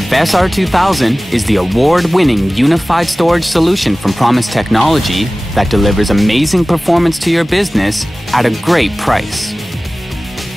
VESS R2000 is the award-winning unified storage solution from Promise Technology that delivers amazing performance to your business at a great price.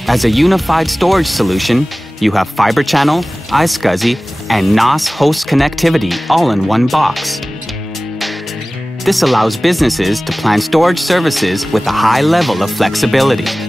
As a unified storage solution, you have Fibre Channel, iSCSI, and NAS host connectivity all in one box. This allows businesses to plan storage services with a high level of flexibility.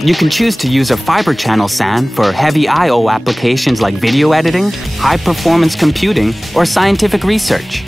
You can choose to use a fiber channel SAN for heavy I.O. applications like video editing, high-performance computing, or scientific research.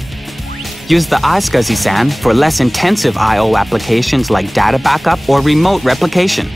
Use the iSCSI SAN for less intensive I.O. applications like data backup or remote replication.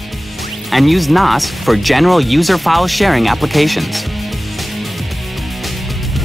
And use NAS for general user file sharing applications.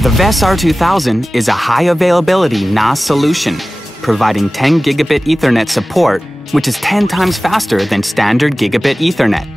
The VESS R2000 is a high-availability NAS solution, providing 10 gigabit Ethernet support which is 10 times faster than standard gigabit Ethernet.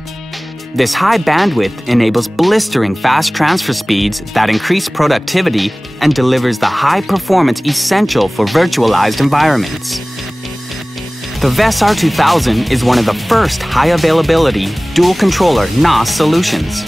This high bandwidth enables blistering fast transfer speeds that increase productivity and delivers the high performance essential for virtualized environments. The VESS R2000 is one of the first high availability dual controller NAS solutions.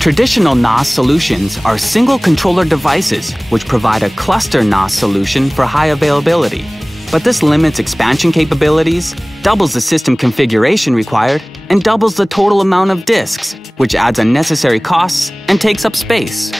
Traditional NAS solutions are single controller devices which provide a cluster NAS solution for high availability but this limits expansion capabilities, doubles the system configuration required, and doubles the total amount of disks, which adds unnecessary costs and takes up space.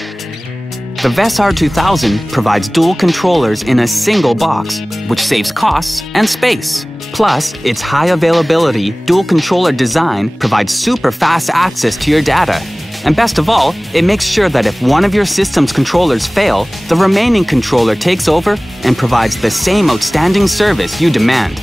The VESS R2000 provides dual controllers in a single box, which saves costs and space. Plus, its high availability dual controller design provides super fast access to your data and best of all, it makes sure that if one of your system's controllers fail, the remaining controller takes over and provides the same outstanding service you demand.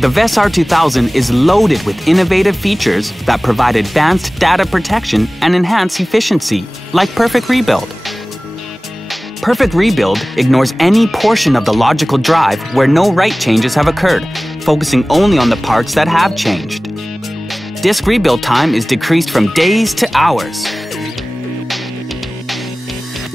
The VESS R2000 is loaded with innovative features that provide advanced data protection and enhance efficiency, like Perfect Rebuild. Perfect Rebuild ignores any portion of the logical drive where no write changes have occurred, focusing only on the parts that have changed disk rebuild time is decreased from days to hours.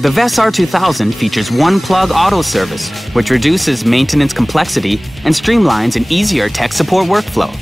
The VESS R2000 features one-plug auto service, which reduces maintenance complexity and streamlines an easier tech support workflow.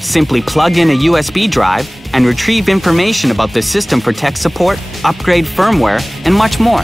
Simply plug in a USB drive and retrieve information about the system for tech support, upgrade firmware, and much more.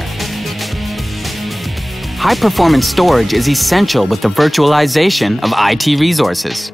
High-performance storage is essential with the virtualization of IT resources.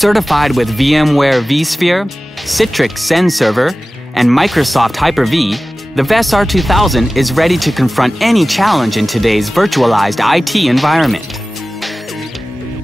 Certified with VMware vSphere, Citrix Xen Server, and Microsoft Hyper-V, the VESS R2000 is ready to confront any challenge in today's virtualized IT environment.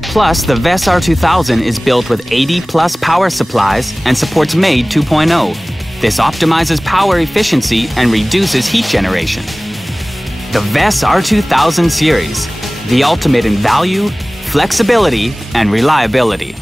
Plus, the VESS R2000 is built with 80 plus power supplies and supports MAID 2.0. This optimizes power efficiency and reduces heat generation. The VESS R2000 series, the ultimate in value, flexibility, and reliability.